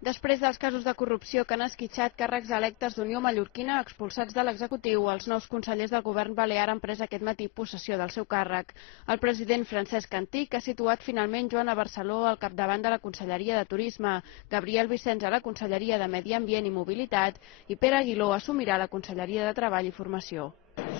Després dels casos de corrupció que han esquitxat càrrecs electes d'Unió Mallorquina expulsats de l'executiu, els nous consellers del govern balear han pres aquest matí possessió del seu càrrec. El president Francesc Antic ha situat finalment Joana Barceló al capdavant de la Conselleria de Turisme, Gabriel Vicenç a la Conselleria de Medi Ambient i Mobilitat i Pere Aguiló assumirà la Conselleria de Treball i Formació.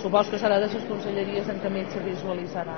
Supos que serà de les conselleries en què més se visualitzarà.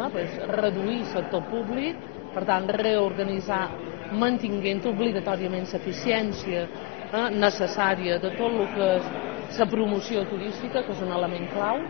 No? Pues reduir sector públic, per tant, reorganitzar mantinguent obligatòriament l'eficiència eh, necessària de tot el que és la promoció turística, que és un element clau,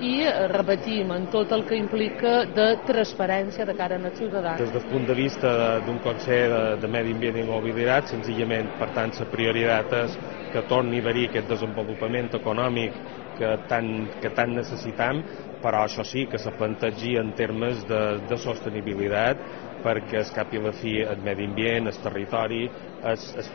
i repetim en tot el que implica de transparència de cara al ciutadà. Des del punt de vista d'un Consell de, de Medi Ambient i Mobilitat, senzillament, per tant, la prioritat és que torni a haver aquest desenvolupament econòmic que tant, que tant necessitam, però això sí, que se plantegi en termes de, de sostenibilitat, perquè es cap i la fi el medi ambient, el territori, és el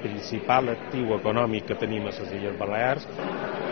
principal actiu econòmic que tenim a les Illes Balears.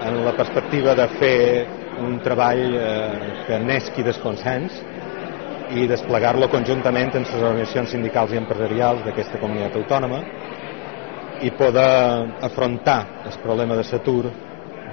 En la perspectiva de fer un treball eh, que nesqui del consens i desplegar-lo conjuntament amb les organitzacions sindicals i empresarials d'aquesta comunitat autònoma i poder afrontar el problema de l'atur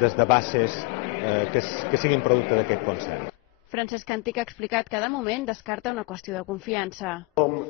des de bases eh, que, que siguin producte d'aquest consens. Francesc Antic ha explicat que de moment descarta una qüestió de confiança. Som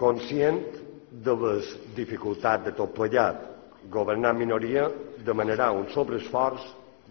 conscient de les dificultats de tot plegat. Governar minoria demanarà un sobreesforç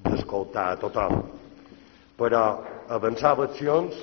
d'escoltar a tothom. Però avançar eleccions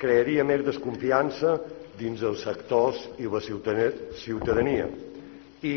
crearia més desconfiança dins els sectors i la ciutadania. I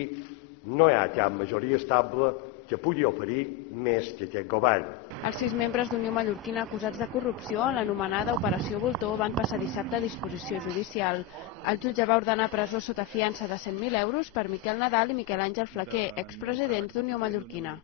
no hi ha cap majoria estable que pugui oferir més que aquest govern. Els sis membres d'Unió Mallorquina acusats de corrupció en l'anomenada Operació Voltor van passar dissabte a disposició judicial. El jutge va ordenar presó sota fiança de 100.000 euros per Miquel Nadal i Miquel Àngel Flaquer, expresidents d'Unió Mallorquina.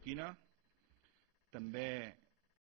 També